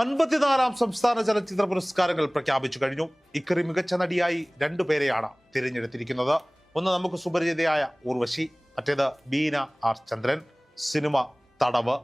അൻപത്തിനാലാം സംസ്ഥാന ചലച്ചിത്ര പുരസ്കാരങ്ങൾ പ്രഖ്യാപിച്ചു കഴിഞ്ഞു. ഇക്കറി മികച്ച നടിയായി രണ്ടുപേരെയാണ് തിരഞ്ഞെടുത്തിരിക്കുന്നത്. ഒന്ന് നമുക്ക് സുപരിചിതയായ ഊർവശി മറ്റേത് ബീന ആർ ചന്ദ്രൻ. സിനിമ തടവ്.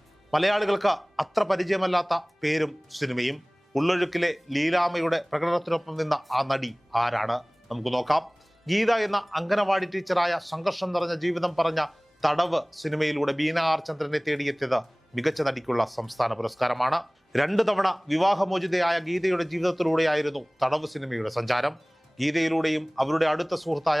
മലയാളികൾക്ക് അത്ര പരിചയമല്ലാത്ത പേരും സിനിമയും. ഉള്ളൊഴുക്കിലെ ലീലാമയുടെ പ്രകടനത്തിനൊപ്പം നിന്ന ആ നടി ആരാണ്? നമുക്ക് നോക്കാം. ഗീത എന്ന അംഗനവാടി ടീച്ചറായ സംഘർഷം നിറഞ്ഞ ജീവിതം പറഞ്ഞ തടവ് സിനിമയിലൂടെ ബീന ആർ ചന്ദ്രനെ തേടിയെത്തിയത് മികച്ച നടിക്കുള്ള സംസ്ഥാന പുരസ്കാരമാണ്. രണ്ട് തവണ വിവാഹമോചിതയായ ഗീതയുടെ ജീവിതത്തിലൂടെയായിരുന്നു തടവ് സിനിമയുടെ സഞ്ചാരം. ഗീതയിലൂടെയും അവരുടെ അടുത്ത സുഹൃത്തായ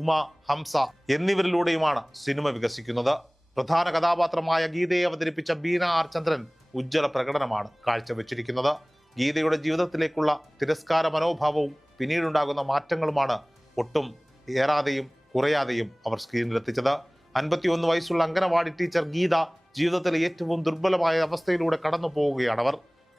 ഉമ ഹംസ എന്നിവരിലൂടെയുമാണ് സിനിമ വികസിക്കുന്നത്. പ്രധാന കഥാപാത്രമായ ഗീതയെ അവതരിപ്പിച്ച ബീന ആർ ചന്ദ്രൻ ഉജ്ജ്വല പ്രകടനമാണ് കാഴ്ചവെച്ചിരിക്കുന്നത്. ഗീതയുടെ ജീവിതത്തിലേക്കുള്ള തിരസ്കാര മനോഭാവവും പിന്നീടുണ്ടാകുന്ന മാറ്റങ്ങളുമാണ് ഒട്ടും ഏറാതെയും കുറയാതെയും അവർ സ്ക്രീനിലെത്തിച്ചത്. അൻപത്തിയൊന്ന് വയസ്സുള്ള അംഗനവാടി ടീച്ചർ ഗീത ജീവിതത്തിലെ ഏറ്റവും ദുർബലമായ അവസ്ഥയിലൂടെ കടന്നു പോവുകയാണ് അവർ.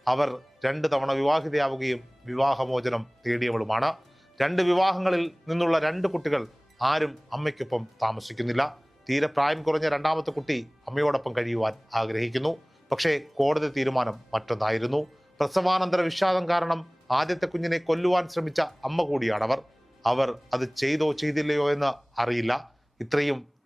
അവർ രണ്ട് തവണ വിവാഹിതയാവുകയും വിവാഹമോചനം തേടിയവളുമാണ്. രണ്ട് വിവാഹങ്ങളിൽ നിന്നുള്ള രണ്ട് കുട്ടികൾ ആരും അമ്മയ്ക്കൊപ്പം താമസിക്കുന്നില്ല. തീരെ പ്രായം കുറഞ്ഞ രണ്ടാമത്തെ കുട്ടി അമ്മയോടൊപ്പം കഴിയുവാൻ ആഗ്രഹിക്കുന്നു. പക്ഷേ കോടതി തീരുമാനം മറ്റൊന്നായിരുന്നു. പ്രസവാനന്തര വിഷാദം കാരണം ആദ്യത്തെ കുഞ്ഞിനെ കൊല്ലുവാൻ ശ്രമിച്ച അമ്മ കൂടിയാണവർ. അവർ അത് ചെയ്തോ ചെയ്തില്ലയോ എന്ന് അറിയില്ല. ഇത്രയും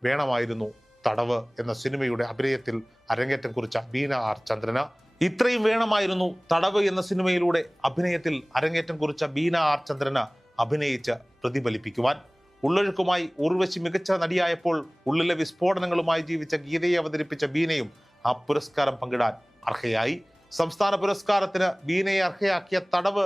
വേണമായിരുന്നു തടവ് എന്ന സിനിമയുടെ അഭിനയത്തിൽ അരങ്ങേറ്റം കുറിച്ച ബീന ആർ ചന്ദ്രന്. ഇത്രയും വേണമായിരുന്നു തടവ് എന്ന സിനിമയിലൂടെ അഭിനയത്തിൽ അരങ്ങേറ്റം കുറിച്ച ബീന ആർ ചന്ദ്രന് അഭിനയിച്ച് പ്രതിഫലിപ്പിക്കുവാൻ. ഉള്ളൊഴുക്കുമായി ഉർവശി മികച്ച നടിയായപ്പോൾ ഉള്ളിലെ വിസ്ഫോടനങ്ങളുമായി ജീവിച്ച ഗീതയെ അവതരിപ്പിച്ച ബീനയും ആ പുരസ്കാരം പങ്കിടാൻ അർഹയായി. സംസ്ഥാന പുരസ്കാരത്തിന് ബീനയെ അർഹയാക്കിയ തടവ്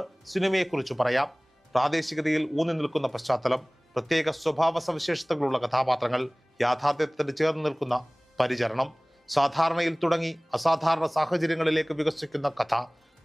സിനിമയെക്കുറിച്ച് പറയാം. പ്രാദേശികതയിൽ ഊന്നി നിൽക്കുന്ന പശ്ചാത്തലം പ്രത്യേക സ്വഭാവ സവിശേഷതകളുള്ള കഥാപാത്രങ്ങൾ യാഥാർത്ഥ്യത്തിന് ചേർന്ന് നിൽക്കുന്ന പരിചരണം സാധാരണയിൽ തുടങ്ങി അസാധാരണ സാഹചര്യങ്ങളിലേക്ക് വികസിക്കുന്ന കഥ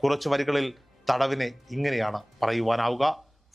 കുറച്ചു വരികളിൽ തടവിനെ ഇങ്ങനെയാണ് പറയുവാനാവുക.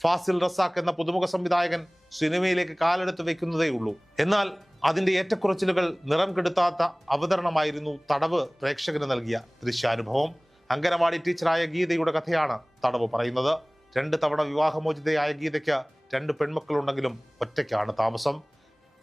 ഫാസിൽ റസാഖ് എന്ന പുതുമുഖ സംവിധായകൻ സിനിമയിലേക്ക് കാലെടുത്ത് വെക്കുന്നതേ ഉള്ളൂ. എന്നാൽ അതിന്റെ ഏറ്റക്കുറച്ചിലുകൾ നിറം കെടുത്താത്ത അവതരണമായിരുന്നു തടവ് പ്രേക്ഷകന് നൽകിയ ദൃശ്യാനുഭവം. അംഗനവാടി ടീച്ചറായ ഗീതയുടെ കഥയാണ് തടവ് പറയുന്നത്. രണ്ട് തവണ വിവാഹമോചിതയായ ഗീതയ്ക്ക് രണ്ട് പെൺമക്കളുണ്ടെങ്കിലും ഒറ്റയ്ക്കാണ് താമസം.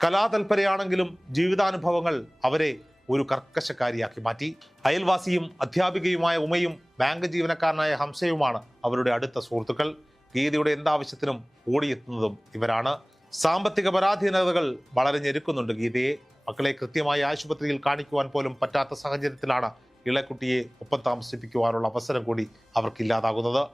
കലാതൽപരയാണെങ്കിലും ജീവിതാനുഭവങ്ങൾ അവരെ ഒരു കർക്കശക്കാരിയാക്കി മാറ്റി. അയൽവാസിയും അധ്യാപികയുമായ ഉമയും ബാങ്ക് ജീവനക്കാരനായ ഹംസയുമാണ് അവരുടെ അടുത്ത സുഹൃത്തുക്കൾ. ഗീതയുടെ എന്താവശ്യത്തിനും ഓടിയെത്തുന്നതും ഇവരാണ്. സാമ്പത്തിക പരാധീനതകൾ വളരെ ഞെരുക്കുന്നുണ്ട് ഗീതയെ. മക്കളെ കൃത്യമായി ആശുപത്രിയിൽ കാണിക്കുവാൻ പോലും പറ്റാത്ത സാഹചര്യത്തിലാണ് ഇളക്കുട്ടിയെ ഒപ്പം താമസിപ്പിക്കുവാനുള്ള അവസരം കൂടി അവർക്കില്ലാതാകുന്നത്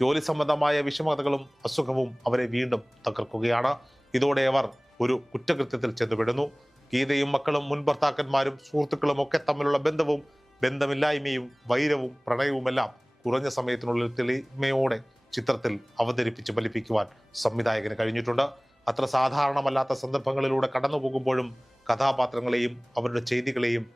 ജോലി സംബന്ധമായ വിഷമതകളും അസുഖവും അവരെ വീണ്ടും തകർക്കുകയാണ്. ഇതോടെ അവർ ഒരു കുറ്റകൃത്യത്തിൽ ചെന്നുപെടുന്നു. ഗീതയും മക്കളും മുൻ ഭർത്താക്കന്മാരും സുഹൃത്തുക്കളും ഒക്കെ തമ്മിലുള്ള ബന്ധവും ബന്ധമില്ലായ്മയും വൈരവും പ്രണയവുമെല്ലാം കുറഞ്ഞ സമയത്തിനുള്ളിൽ തെളിമയോടെ ചിത്രത്തിൽ അവതരിപ്പിച്ച് ഫലിപ്പിക്കുവാൻ സംവിധായകന് കഴിഞ്ഞിട്ടുണ്ട്. അത്ര സാധാരണമല്ലാത്ത സന്ദർഭങ്ങളിലൂടെ കടന്നു പോകുമ്പോഴും കഥാപാത്രങ്ങളെയും അവരുടെ ചെയ്തികളെയും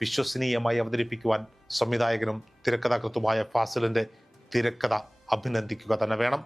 വിശ്വസനീയമായി അവതരിപ്പിക്കുവാൻ സംവിധായകനും തിരക്കഥാകൃത്തുമായ ഫാസിലിന്റെ തിരക്കഥ അഭിനന്ദിക്കുക തന്നെ വേണം.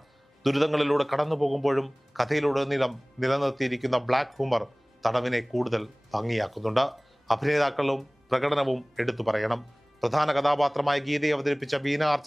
ദുരിതങ്ങളിലൂടെ കടന്നു പോകുമ്പോഴും കഥയിലുടനീളം നിലനിർത്തിയിരിക്കുന്ന ബ്ലാക്ക് ഹ്യൂമർ തടവിനെ കൂടുതൽ ഭംഗിയാക്കുന്നുണ്ട്. അഭിനേതാക്കളും പ്രകടനവും എടുത്തു പറയണം. പ്രധാന കഥാപാത്രമായ ഗീതയെ അവതരിപ്പിച്ച ബീന ആർ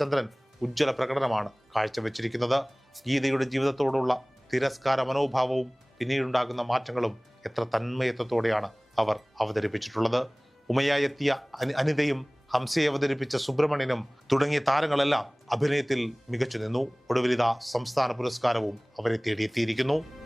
ഉജ്ജ്വല പ്രകടനമാണ് കാഴ്ചവെച്ചിരിക്കുന്നത്. ഗീതയുടെ ജീവിതത്തോടുള്ള തിരസ്കാര മനോഭാവവും പിന്നീടുണ്ടാകുന്ന മാറ്റങ്ങളും എത്ര തന്മയത്വത്തോടെയാണ് അവർ അവതരിപ്പിച്ചിട്ടുള്ളത്. ഉമയായി എത്തിയ അനി- അനിതയും ഹംസയെ അവതരിപ്പിച്ച സുബ്രഹ്മണ്യനും തുടങ്ങിയ താരങ്ങളെല്ലാം അഭിനയത്തിൽ മികച്ചു നിന്നു. ഒടുവിലിത സംസ്ഥാന പുരസ്കാരവും അവരെ തേടിയെത്തിയിരിക്കുന്നു.